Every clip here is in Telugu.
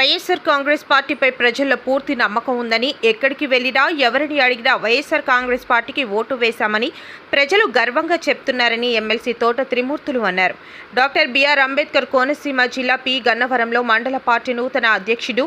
వైఎస్ఆర్ కాంగ్రెస్ పార్టీపై ప్రజల్లో పూర్తి నమ్మకం ఉందని ఎక్కడికి వెళ్ళినా ఎవరిని అడిగినా వైఎస్ఆర్ కాంగ్రెస్ పార్టీకి ఓటు వేశామని ప్రజలు గర్వంగా చెప్తున్నారని ఎమ్మెల్సీ తోట త్రిమూర్తులు అన్నారు. డాక్టర్ బిఆర్ అంబేద్కర్ కోనసీమ జిల్లా పి గన్నవరంలో మండల పార్టీ నూతన అధ్యక్షుడు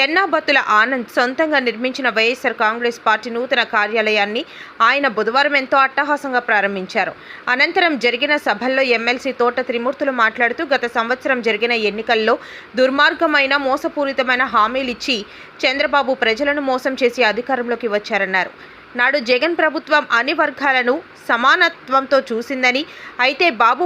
ఎన్నాబత్తుల ఆనంద్ సొంతంగా నిర్మించిన వైఎస్ఆర్ కాంగ్రెస్ పార్టీ నూతన కార్యాలయాన్ని ఆయన బుధవారం ఎంతో అట్టహాసంగా ప్రారంభించారు. అనంతరం జరిగిన సభల్లో ఎమ్మెల్సీ తోట త్రిమూర్తులు మాట్లాడుతూ గత సంవత్సరం జరిగిన ఎన్నికల్లో దుర్మార్గమైన మోసపూరితమైన హామీలిచ్చి చంద్రబాబు ప్రజలను మోసం చేసి అధికారంలోకి వచ్చారన్నారు. నాడు జగన్ ప్రభుత్వం అన్ని వర్గాలను సమానత్వంతో చూసిందని అయితే బాబు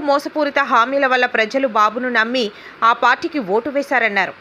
మోసపూరిత హామీల వల్ల ప్రజలు బాబును నమ్మి ఆ పార్టీకి ఓటు వేశారన్నారు.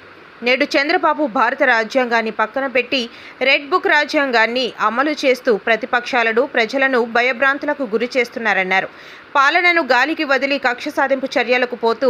నేడు చంద్రబాబు భారత రాజ్యాంగాన్ని పక్కన పెట్టి రెడ్ బుక్ రాజ్యాంగాన్ని అమలు చేస్తూ ప్రతిపక్షాలను ప్రజలను భయభ్రాంతులకు గురి చేస్తున్నారన్నారు. పాలనను గాలికి వదిలి కక్ష సాధింపు చర్యలకు పోతూ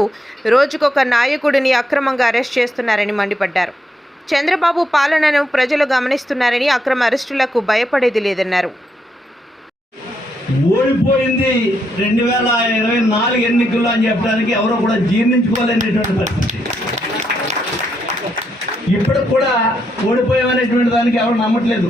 రోజుకొక నాయకుడిని అక్రమంగా అరెస్ట్ చేస్తున్నారని మండిపడ్డారు. చంద్రబాబు పాలనను ప్రజలు గమనిస్తున్నారని అక్రమ అరెస్టులకు భయపడేది లేదన్నారు. ఓడిపోయింది రెండు వేల ఇరవై నాలుగు ఎన్నికల్లో అని చెప్పడానికి ఎవరో కూడా జీర్ణించుకోలేనటువంటి పరిస్థితి. ఇప్పుడు కూడా ఓడిపోయామనేటువంటి దానికి ఎవరు నమ్మట్లేదు.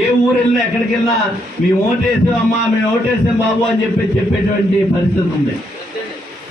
ఏ ఊరు వెళ్ళినా ఎక్కడికి వెళ్ళినా మేము ఓటేసామమ్మా మేము ఓటేసాం బాబు అని చెప్పి చెప్పేటువంటి పరిస్థితి ఉంది.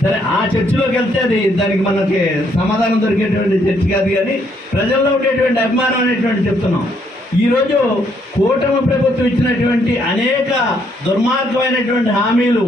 సరే ఆ చర్చిలోకి వెళ్తే అది దానికి మనకి సమాధానం దొరికేటువంటి చర్చ కాదు కానీ ప్రజల్లో ఉండేటువంటి అభిమానం అనేటువంటి చెప్తున్నాం. ఈరోజు కూటమి ప్రభుత్వం ఇచ్చినటువంటి అనేక దుర్మార్గమైనటువంటి హామీలు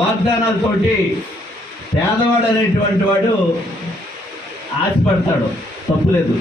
వాగ్దానాలతోటి పేదవాడు అనేటువంటి వాడు ఆశపడతాడు. తప్పులేదు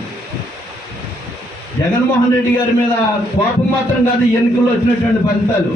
జగన్మోహన్ రెడ్డి గారి మీద కోపం మాత్రం కాదు ఎన్నికల్లో వచ్చినటువంటి ఫలితాలు.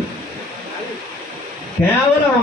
కేవలం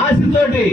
ఆశతోటి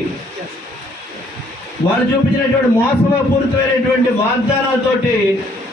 వాళ్ళు చూపించినటువంటి మోసపూరితమైనటువంటి వాగ్దానాలతోటి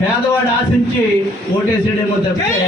పేదవాడు ఆశించి ఓటేసాడేమో తప్పితే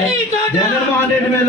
జగన్మోహన్ రెడ్డి మీద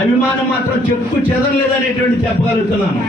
అభిమానం మాత్రం చెక్కు చెదరలేదనేటువంటి చెప్పగలుగుతున్నాను.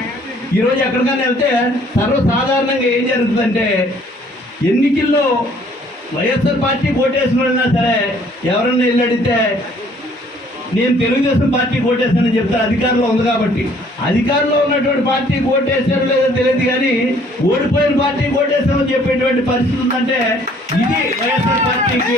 ఈరోజు ఎక్కడికైనా వెళ్తే సర్వసాధారణంగా ఏం జరుగుతుందంటే ఎన్నికల్లో వైఎస్ఆర్ పార్టీ ఓటేసిన వాళ్ళైనా సరే ఎవరన్నా వెళ్ళి అడిగితే నేను తెలుగుదేశం పార్టీ ఓటేశానని చెప్తారు. అధికారంలో ఉంది కాబట్టి. అధికారంలో ఉన్నటువంటి పార్టీ ఓటేసారో లేదో తెలియదు కానీ ఓడిపోయిన పార్టీ ఓటేశామని చెప్పేటువంటి పరిస్థితి ఉందంటే ఇది వైఎస్ఆర్ పార్టీకి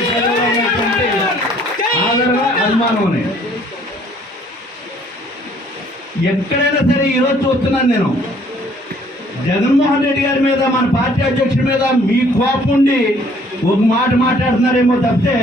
ఆదరణ అభిమానం ఎక్కడైనా సరే ఈరోజు చూస్తున్నాను నేను. జగన్మోహన్ రెడ్డి గారి మీద మన పార్టీ అధ్యక్షుడి మీద మీ కోపం ఉండి ఒక మాట మాట్లాడుతున్నారేమో తప్పితే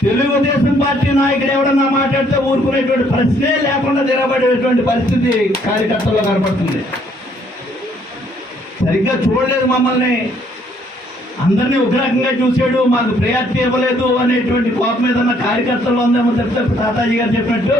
తెలుగుదేశం పార్టీ నాయకుడు ఎవడన్నా మాట్లాడితే ఊరుకునేటువంటి ప్రశ్నే లేకుండా నిలబడేటువంటి పరిస్థితి కార్యకర్తల్లో కనపడుతుంది. సరిగ్గా చూడలేదు మమ్మల్ని. అందరినీ ఒక చూసాడు మాకు ప్రయారిటీ ఇవ్వలేదు అనేటువంటి కోపం ఏదన్నా కార్యకర్తల్లో ఉందేమో చెప్తే తాతాజీ గారు చెప్పినట్టు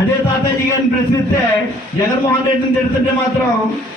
అదే తాతాజీ గారిని ప్రశ్నిస్తే జగన్మోహన్ రెడ్డిని తిడుతుంటే మాత్రం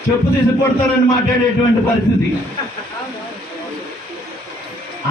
చెప్పు తీసి కొడతానని మాట్లాడేటువంటి పరిస్థితి.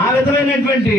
ఆ విధమైనటువంటి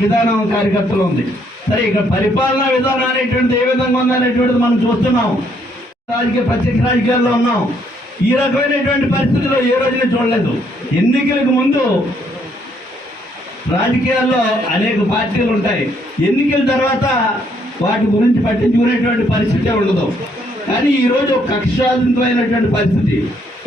విధానం కార్యకర్తలు ఉంది. సరే ఇక్కడ పరిపాలనా విధానం అనేటువంటిది ఏ విధంగా ఉందనేటువంటిది మనం చూస్తున్నాం. రాజకీయ ప్రత్యక్ష రాజకీయాల్లో ఉన్నాం. ఈ రకమైనటువంటి పరిస్థితిలో ఏ రోజున చూడలేదు. ఎన్నికలకు ముందు రాజకీయాల్లో అనేక పార్టీలు ఉంటాయి. ఎన్నికల తర్వాత వాటి గురించి పట్టించుకునేటువంటి పరిస్థితి ఉండదు. కానీ ఈరోజు ఒక కక్షాధితమైనటువంటి పరిస్థితి.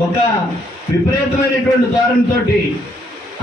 ఒక విపరీతమైనటువంటి ధోరణితో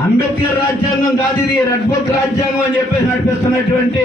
అంబేద్కర్ రాజ్యాంగం కాదు ఇది రెడ్ బుక్ రాజ్యాంగం అని చెప్పేసి నడిపిస్తున్నటువంటి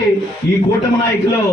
ఈ కూటమి నాయకులు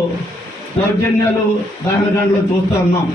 దౌర్జన్యాలు దహనకాండలో చూస్తూ ఉన్నాం.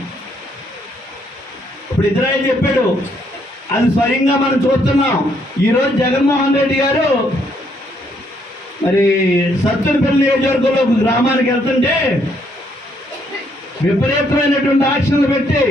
ఇప్పుడు ఇజ్రాయల్ చెప్పాడు అది స్వయంగా మనం చూస్తున్నాం. ఈరోజు జగన్మోహన్ రెడ్డి గారు మరి సత్తులపల్లి నియోజకవర్గంలో గ్రామానికి వెళ్తుంటే విపరీతమైనటువంటి ఆక్షన్లు పెట్టి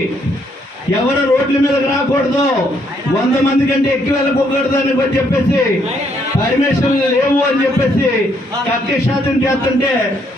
ఎవరు రోడ్ల మీదకి రాకూడదు వంద మంది కంటే ఎక్కువ వెళ్ళకూడదు అని కూడా చెప్పేసి పర్మిషన్ లేవు అని చెప్పేసి కక్కి చేస్తుంటే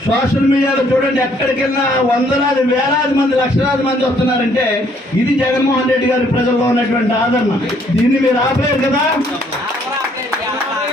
సోషల్ మీడియాలో చూడండి ఎక్కడికెళ్ళినా వందలాది వేలాది మంది లక్షలాది మంది వస్తున్నారంటే ఇది జగన్మోహన్ రెడ్డి గారి ప్రజల్లో ఉన్నటువంటి ఆదరణ. దీన్ని మీరు ఆపలేరు కదా?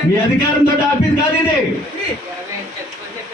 మీ అధికారంతో ఆపేది కాదు ఇది.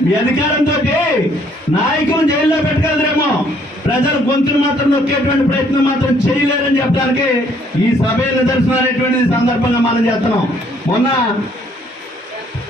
మీ అధికారంతో నాయకులను జైల్లో పెట్టగలరేమో. ప్రజల గొంతును మాత్రం నొక్కేటువంటి ప్రయత్నం మాత్రం చేయలేరని చెప్పడానికి ఈ సభ నిదర్శనం అనేటువంటిది సందర్భంగా మనం చేస్తున్నాం. మొన్న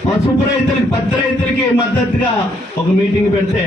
పసుపు రైతులకి పత్తి రైతులకి మద్దతుగా ఒక మీటింగ్ పెడితే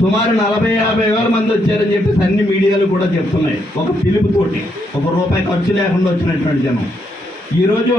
సుమారు నలభై యాభై వేల మంది వచ్చారని చెప్పేసి అన్ని మీడియాలు కూడా చెప్తున్నాయి. ఒక పిలుపుతోటి ఒక రూపాయి ఖర్చు లేకుండా వచ్చినటువంటి జనం. ఈరోజు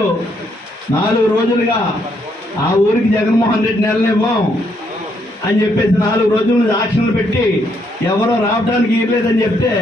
నాలుగు రోజులుగా ఆ ఊరికి జగన్మోహన్ రెడ్డి నెలనివ్వం అని చెప్పేసి నాలుగు రోజుల నుంచి ఆక్షన్లు పెట్టి ఎవరో రావడానికి ఇవ్వలేదని చెప్తే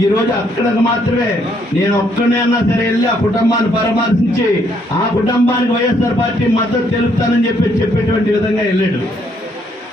ఈరోజు అక్కడికి మాత్రమే నేను ఒక్కనే అన్నా సరే వెళ్ళి ఆ కుటుంబాన్ని పరామర్శించి ఆ కుటుంబానికి వైఎస్ఆర్ పార్టీ మద్దతు తెలుపుతానని చెప్పి చెప్పేటువంటి విధంగా వెళ్ళాడు.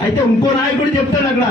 అయితే ఇంకో నాయకుడు చెప్తాడు అక్కడ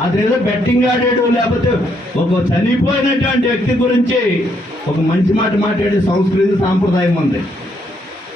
అదేదో బెట్టింగ్ ఆడాడు లేకపోతే ఒక చనిపోయినటువంటి వ్యక్తి గురించి ఒక మంచి మాట మాట్లాడే సంస్కృతి సాంప్రదాయం ఉంది.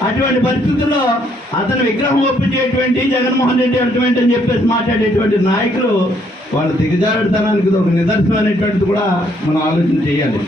అటువంటి పరిస్థితుల్లో అతను విగ్రహం ఒప్పించేటువంటి జగన్మోహన్ రెడ్డి అటువంటి అని చెప్పేసి మాట్లాడేటువంటి నాయకులు వాళ్ళ దిగజారుడుతనానికి ఒక నిదర్శనం అనేటువంటిది కూడా మనం ఆలోచన చేయాలి.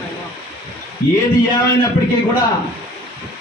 ఏది ఏమైనప్పటికీ కూడా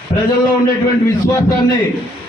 ప్రజల్లో ఉండేటువంటి విశ్వాసాన్ని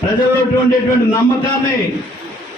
ప్రజల్లో ఉండేటువంటి నమ్మకాన్ని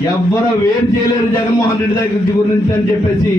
ఎవ్వరూ వేరు చేయలేరు జగన్మోహన్ రెడ్డి దగ్గర గురించి అని చెప్పేసి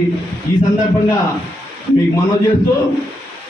ఈ సందర్భంగా మీకు మనం చేస్తూ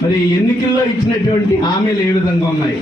మరి ఎన్నికల్లో ఇచ్చినటువంటి హామీలు ఏ విధంగా ఉన్నాయి?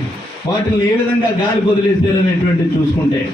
వాటిని ఏ విధంగా గాలి వదిలేశారు అనేటువంటి చూసుకుంటే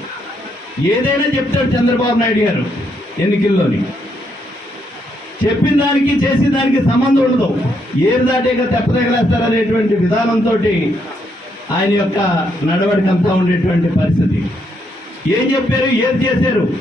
ఏదైనా చెప్తాడు చంద్రబాబు నాయుడు గారు ఎన్నికల్లోని. చెప్పిన దానికి చేసిన దానికి సంబంధం ఉండదు. ఏరు దాటేగా తెప్పదగలేస్తారు అనేటువంటి విధానంతో ఆయన యొక్క నడవడిక అంతా ఉండేటువంటి పరిస్థితి. ఏం చెప్పారు? ఏం చేశారు?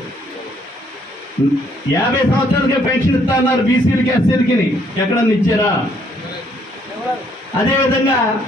యాభై సంవత్సరాలకే పెన్షన్ ఇస్తా అన్నారు బీసీలకి ఎస్సీలకి. ఎక్కడన్నా ఇచ్చారా? అదేవిధంగా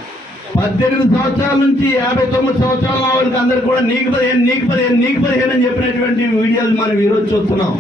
పద్దెనిమిది సంవత్సరాల నుంచి యాభై తొమ్మిది సంవత్సరాల వాళ్ళకి అందరికి కూడా నీకు పదిహేను నీకు పదిహేను నీకు పదిహేను అని చెప్పినటువంటి వీడియోలు మనం ఈరోజు చూస్తున్నాం.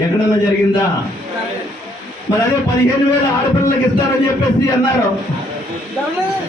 ఎక్కడన్నా జరిగిందా? మరి అదే పదిహేను వేల ఆడపిల్లలకి ఇస్తారని చెప్పేసి అన్నారు.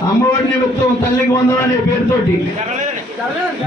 అమ్మఒడి నిమిత్తం తల్లికి వందనం అనే పేరుతోటి.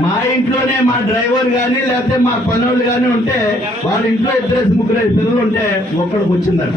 మా ఇంట్లోనే మా డ్రైవర్ కానీ లేకపోతే మా పనోళ్ళు కానీ ఉంటే వాళ్ళ ఇంట్లో ఇద్దరు ముగ్గురు పిల్లలు ఉంటే ఒక్కడికి వచ్చిందట.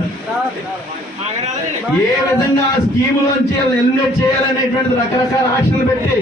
ఏ విధంగా ఆ స్కీములోంచి ఎలిమినేట్ చేయాలనేటువంటిది రకరకాల ఆశలు పెట్టి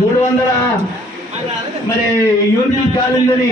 మూడు వందల మరి యూనిట్లు కాలిందని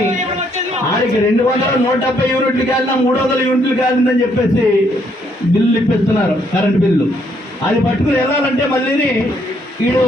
ఆడికి రెండు వందల నూట డెబ్బై యూనిట్లు కాలినా మూడు వందల యూనిట్లు కాలిందని చెప్పేసి బిల్లు ఇప్పిస్తున్నారు కరెంట్ బిల్లు. అది పట్టుకుని వెళ్ళాలంటే మళ్ళీ వీడు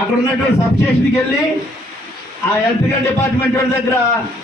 అక్కడ ఉన్నటువంటి సబ్ స్టేషన్కి వెళ్ళి ఆ ఎలక్ట్రికల్ డిపార్ట్మెంట్ వాళ్ళ దగ్గర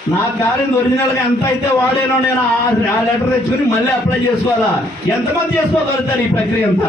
నా కారింది ఒరిజినల్గా ఎంత అయితే వాడేనో నేను ఆ- ఆ లెటర్ తెచ్చుకుని మళ్ళీ అప్లై చేసుకోవాలా? ఎంతమంది చేసుకోగలుగుతారు ఈ ప్రక్రియ అంతా?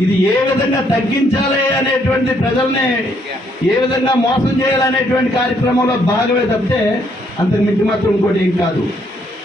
ఇది ఏ విధంగా తగ్గించాలి అనేటువంటి ప్రజల్ని ఏ విధంగా మోసం చేయాలనేటువంటి కార్యక్రమంలో భాగమే తప్పితే అంతకు మించి మాత్రం ఇంకోటి ఏం కాదు.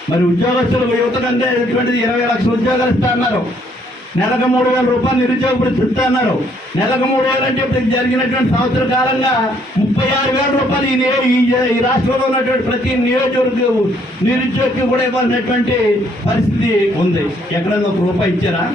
మరి ఉద్యోగస్తులకు యువతకంటే ఇటువంటిది ఇరవై లక్షల ఉద్యోగాలు ఇస్తా అన్నారు. నెలకు మూడు వేల రూపాయలు నిరుద్యోగ భృతి అన్నారు. నెలకు మూడు వేలు అంటే ఇప్పుడు జరిగినటువంటి సంవత్సర కాలంగా ముప్పై ఆరు వేల రూపాయలు ఈ ఈ- రాష్ట్రంలో ఉన్నటువంటి ప్రతి నియోజకవర్గ నిరుద్యోగికి కూడా ఇవ్వాల్సినటువంటి పరిస్థితి ఉంది. ఎక్కడన్నా ఒక రూపాయి ఇచ్చారా?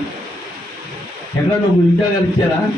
ఎక్కడన్నా ఒక ఉద్యోగాలు ఇచ్చారా?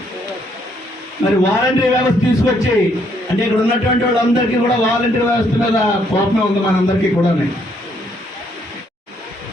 మరి వాలంటీర్ వ్యవస్థ తీసుకొచ్చి అంటే ఇక్కడ ఉన్నటువంటి వాళ్ళందరికీ కూడా వాలంటీర్ వ్యవస్థ మీద కోపమే ఉంది మనందరికీ కూడా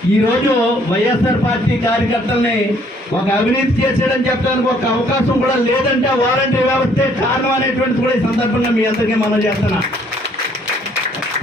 ఈరోజు వైఎస్ఆర్ పార్టీ కార్యకర్తల్ని ఒక అవినీతి చేసేయడం చెప్పడానికి ఒక అవకాశం కూడా లేదంటే వారంటీ వ్యవస్థే కారణం అనేటువంటిది కూడా ఈ సందర్భంగా మీ అందరికీ మనం చేస్తున్నా.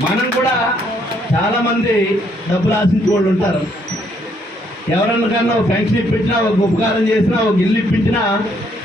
మనం కూడా చాలా మంది డబ్బులు ఆశించి వాళ్ళు ఉంటారు. ఎవరన్నా కన్నా ఒక పెన్షన్ ఇప్పించినా ఒక ఉపకారం చేసినా ఒక ఇల్లు ఇప్పించినా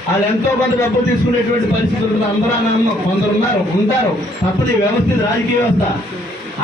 వాళ్ళు ఎంతో కొంత డబ్బులు తీసుకునేటువంటి పరిస్థితులు అందరూ కొందరు ఉన్నారు ఉంటారు. తప్పది వ్యవస్థ రాజకీయ వ్యవస్థ.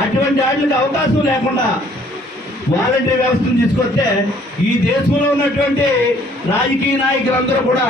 అటువంటి వాటికి అవకాశం లేకుండా వాలంటీర్ వ్యవస్థను తీసుకొస్తే ఈ దేశంలో ఉన్నటువంటి రాజకీయ నాయకులందరూ కూడా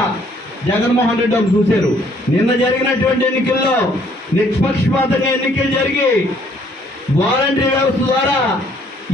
జగన్మోహన్ రెడ్డి ఒక చూశారు. నిన్న జరిగినటువంటి ఎన్నికల్లో నిష్పక్షపాతంగా ఎన్నికలు జరిగి వాలంటీర్ వ్యవస్థ ద్వారా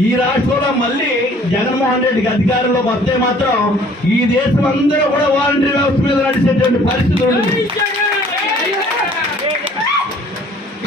ఈ రాష్ట్రంలో మళ్ళీ జగన్మోహన్ రెడ్డికి అధికారంలోకి వస్తే మాత్రం ఈ దేశం అందరూ కూడా వాలంటీర్ వ్యవస్థ మీద నడిచేటువంటి పరిస్థితి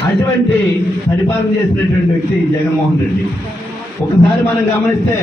అటువంటి పరిపాలన చేసినటువంటి వ్యక్తి జగన్మోహన్ రెడ్డి. ఒకసారి మనం గమనిస్తే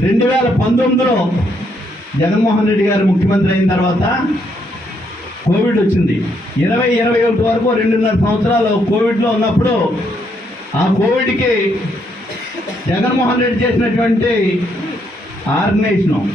రెండు వేల పంతొమ్మిదిలో జగన్మోహన్ రెడ్డి గారు ముఖ్యమంత్రి అయిన తర్వాత కోవిడ్ వచ్చింది. ఇరవై ఇరవై ఒకటి వరకు రెండున్నర సంవత్సరాలు కోవిడ్లో ఉన్నప్పుడు ఆ కోవిడ్కి జగన్మోహన్ రెడ్డి చేసినటువంటి ఆర్గనైజేషన్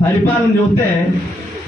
పరిపాలన చూస్తే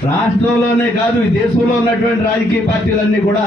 రాష్ట్రంలోనే కాదు ఈ దేశంలో ఉన్నటువంటి రాజకీయ పార్టీలన్నీ కూడా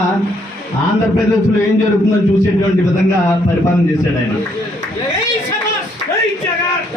ఆంధ్రప్రదేశ్లో ఏం జరుగుతుందో చూసేటువంటి విధంగా పరిపాలన చేశాడు ఆయన.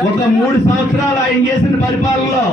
ఒక మూడు సంవత్సరాలు ఆయన చేసిన పరిపాలనలో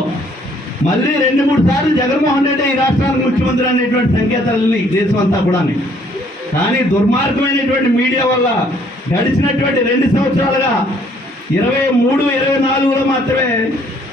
మళ్ళీ రెండు మూడు సార్లు జగన్మోహన్ రెడ్డి ఈ రాష్ట్రానికి ముఖ్యమంత్రి అనేటువంటి సంకేతాలని దేశం అంతా కూడా కానీ దుర్మార్గమైనటువంటి మీడియా వల్ల గడిచినటువంటి రెండు సంవత్సరాలుగా ఇరవై మూడు ఇరవై నాలుగులో మాత్రమే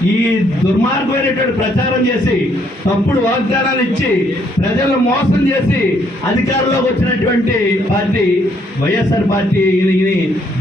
ఈ దుర్మార్గమైనటువంటి ప్రచారం చేసి తప్పుడు వాగ్దానాలు ఇచ్చి ప్రజలను మోసం చేసి అధికారంలోకి వచ్చినటువంటి పార్టీ వైఎస్ఆర్ పార్టీ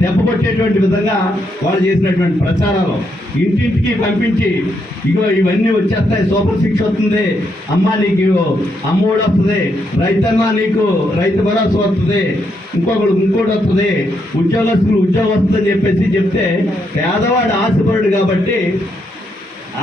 దెబ్బకొట్టేటువంటి విధంగా వాళ్ళు చేసినటువంటి ప్రచారాలు. ఇంటింటికి పంపించి ఇగో ఇవన్నీ వచ్చేస్తాయి సూపర్ సిక్స్ వస్తుంది అమ్మ నీకు అమ్మఒడి వస్తుంది రైతన్న నీకు రైతు భరోసా వస్తుంది ఇంకొకడు ఇంకోటి వస్తుంది ఉద్యోగస్తులు ఉద్యోగం వస్తుందని చెప్పేసి చెప్తే పేదవాడు ఆశపడు కాబట్టి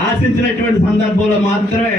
ఆశించినటువంటి సందర్భంలో మాత్రమే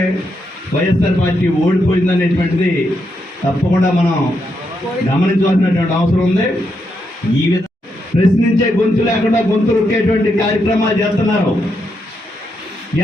వైఎస్ఆర్ పార్టీ ఓడిపోయిందనేటువంటిది తప్పకుండా మనం గమనించవలసినటువంటి అవసరం ఉంది. ఈ విధంగా ప్రశ్నించే గొంతు లేకుండా గొంతు రొక్కేటువంటి కార్యక్రమాలు చేస్తున్నారు.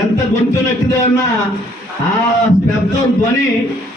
ఎంత గొంతు నొక్కిదన్నా ఆ శబ్దం ధ్వని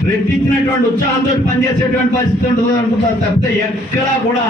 రెట్టించినటువంటి ఉత్సాహంతో పనిచేసేటువంటి పరిస్థితి ఉంటుంది అనుకుంటా తప్పితే ఎక్కడా కూడా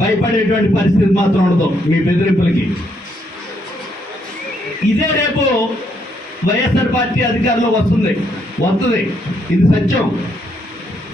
భయపడేటువంటి పరిస్థితి మాత్రం ఉండదు మీ బెదిరింపులకి. ఇదే రేపు వైఎస్ఆర్ పార్టీ అధికారంలోకి వస్తుంది. వస్తుంది. ఇది సత్యం.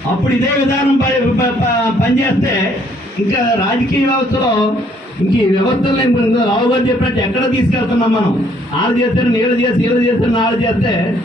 అప్పుడు ఇదే విధానం ప- ప- పనిచేస్తే ఇంకా రాజకీయ వ్యవస్థలో ఇంక ఈ వ్యవస్థలు రావు గారు చెప్పినట్టు ఎక్కడ తీసుకెళ్తున్నాం మనం? వాళ్ళు చేస్తే నీళ్ళు చేసి వీళ్ళు చేస్తే నాళ్ళు చేస్తే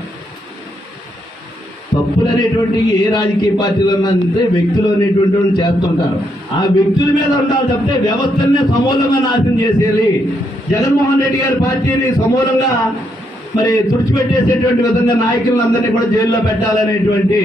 తప్పులు అనేటువంటి ఏ రాజకీయ పార్టీలో అంటే వ్యక్తులు అనేటువంటి వాళ్ళు చేస్తుంటారు. ఆ వ్యక్తుల మీద ఉండాలి తప్పితే వ్యవస్థనే సమూలంగా నాశనం చేసేయాలి. జగన్మోహన్ రెడ్డి గారి పార్టీని సమూలంగా మరి తుడిచిపెట్టేసేటువంటి విధంగా నాయకులందరినీ కూడా జైల్లో పెట్టాలనేటువంటి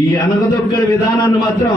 ఈ అనగదొక్కడి విధానాన్ని మాత్రం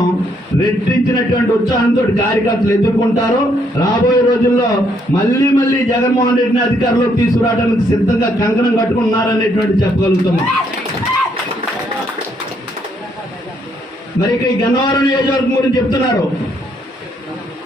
రెట్టించినటువంటి ఉత్సాహంతో కార్యకర్తలు ఎదుర్కొంటారు. రాబోయే రోజుల్లో మళ్ళీ మళ్ళీ జగన్మోహన్ రెడ్డిని అధికారంలోకి తీసుకురావడానికి సిద్ధంగా కంకణం కట్టుకున్నారనేటువంటి చెప్పగలుగుతున్నాం. మరి ఇక ఈ గన్నవరం నియోజకవర్గం గురించి చెప్తున్నారు.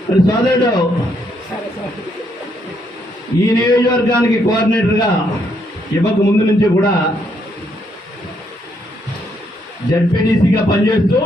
మరి సోదరుడు ఈ నియోజకవర్గానికి కోఆర్డినేటర్గా ఇవ్వక ముందు నుంచి కూడా జడ్పీటీసీగా పనిచేస్తూ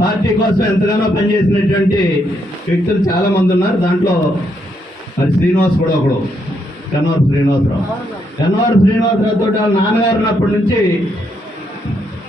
పార్టీ కోసం ఎంతగానో పనిచేసినటువంటి వ్యక్తులు చాలామంది ఉన్నారు. దాంట్లో మరి శ్రీనివాస్ కూడా ఒకడు కన్నవరం శ్రీనివాసరావు. కన్నవరం శ్రీనివాసరావు తోటి వాళ్ళ నాన్నగారు ఉన్నప్పటి నుంచి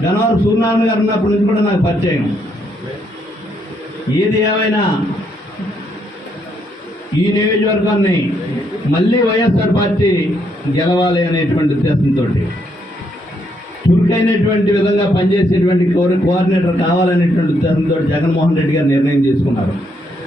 గన్నవరం సూర్యనారాయణ గారు ఉన్నప్పటి నుంచి కూడా నాకు పరిచయం. ఏది ఏమైనా ఈ నియోజకవర్గాన్ని మళ్ళీ వైఎస్ఆర్ పార్టీ గెలవాలి అనేటువంటి ఉద్దేశంతో చురుకైనటువంటి విధంగా పనిచేసేటువంటి కోరి కోఆర్డినేటర్ కావాలనేటువంటి ఉద్దేశంతో జగన్మోహన్ రెడ్డి గారు నిర్ణయం తీసుకున్నారు.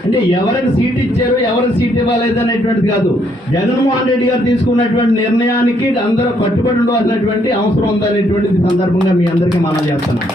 అంటే ఎవరికి సీట్ ఇచ్చారు ఎవరికి సీట్ ఇవ్వలేదు అనేటువంటిది కాదు. జగన్మోహన్ రెడ్డి గారు తీసుకున్నటువంటి నిర్ణయానికి అందరూ కట్టుబడి ఉండవలసినటువంటి అవసరం ఉందనేటువంటిది సందర్భంగా మీ అందరికీ మనం చేస్తున్నాం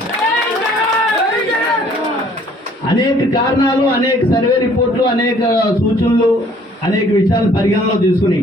అనేక కారణాలు అనేక సర్వే రిపోర్ట్లు అనేక సూచనలు అనేక విషయాలు పరిగణనలో తీసుకుని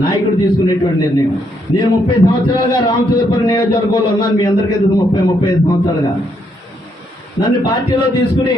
నాయకుడు తీసుకునేటువంటి నిర్ణయం. నేను ముప్పై సంవత్సరాలుగా రామచంద్రపురం నియోజకవర్గంలో ఉన్నాను. మీ అందరికీ ముప్పై ముప్పై ఐదు సంవత్సరాలుగా. నన్ను పార్టీలో తీసుకుని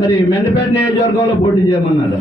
మరి మెండపేట నియోజకవర్గంలో పోటీ చేయమన్నాడు.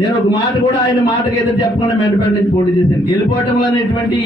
నేను ఒక మాట కూడా ఆయన మాటకి ఎదురు చెప్పకుండా మెండపేట నుంచి పోటీ చేశాను. గెలిపోవటంలో అనేటువంటి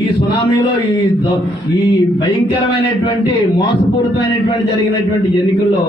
ఈ సునామీలో ఈ ఈ భయంకరమైనటువంటి మోసపూరితమైనటువంటి జరిగినటువంటి ఎన్నికల్లో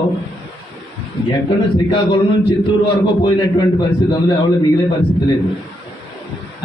ఎక్కడ శ్రీకాకుళం నుంచి చిత్తూరు వరకు పోయినటువంటి పరిస్థితి అందులో ఎవరు మిగిలే పరిస్థితి లేదు.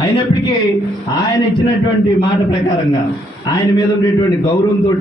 అయినప్పటికీ ఆయన ఇచ్చినటువంటి మాట ప్రకారంగా ఆయన మీద ఉండేటువంటి గౌరవంతో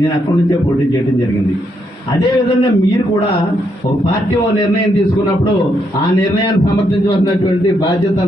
నేను అక్కడి నుంచే పోటీ చేయడం జరిగింది. అదేవిధంగా మీరు కూడా ఒక పార్టీ ఓ నిర్ణయం తీసుకున్నప్పుడు ఆ నిర్ణయాన్ని సమర్థించవలసినటువంటి బాధ్యత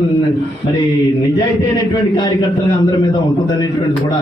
మరి నిజాయితీ అయినటువంటి కార్యకర్తలుగా అందరి మీద ఉంటుందనేటువంటిది కూడా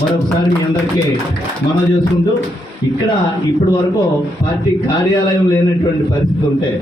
మరొకసారి మీ అందరికీ మనం చేసుకుంటూ ఇక్కడ ఇప్పటి వరకు పార్టీ కార్యాలయం లేనటువంటి పరిస్థితి ఉంటే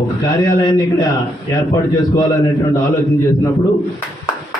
ఒక కార్యాలయాన్ని ఇక్కడ ఏర్పాటు చేసుకోవాలనేటువంటి ఆలోచన చేసినప్పుడు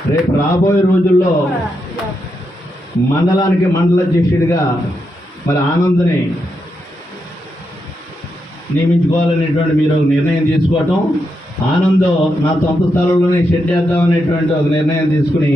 రేపు రాబోయే రోజుల్లో మండలానికి మండల అధ్యక్షుడిగా మరి ఆనందని నియమించుకోవాలనేటువంటి మీరు ఒక నిర్ణయం తీసుకోవటం ఆనందం నా సొంత స్థలంలోనే షెడ్ వేద్దామనేటువంటి ఒక నిర్ణయం తీసుకుని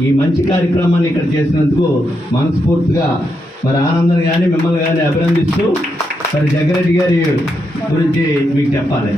ఈ మంచి కార్యక్రమాన్ని ఇక్కడ చేసినందుకు మనస్ఫూర్తిగా మరి ఆనందని కానీ మిమ్మల్ని కానీ అభినందిస్తూ మరి జగ్గారెడ్డి గారి గురించి మీకు చెప్పాలి.